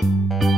Música